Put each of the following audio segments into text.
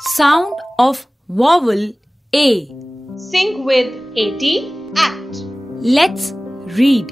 Sound of vowel A. Sing with AT. Act. Let's read.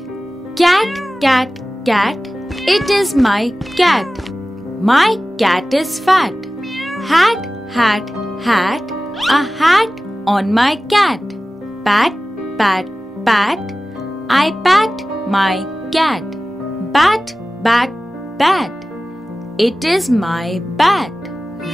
Cat, cat, cat. It is my cat. My cat is fat. Hat, hat, hat. A hat on my cat. Pat, pat, pat. I pat my cat. Bat, bat, bat. It is my bat.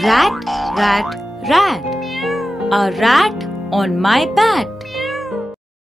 Rat, rat, rat. A rat on my bat.